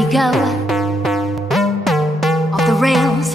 we go off the rails.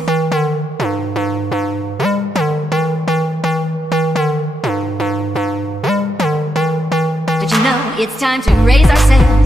Did you know it's time to raise our sails?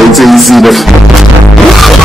全然いいですね。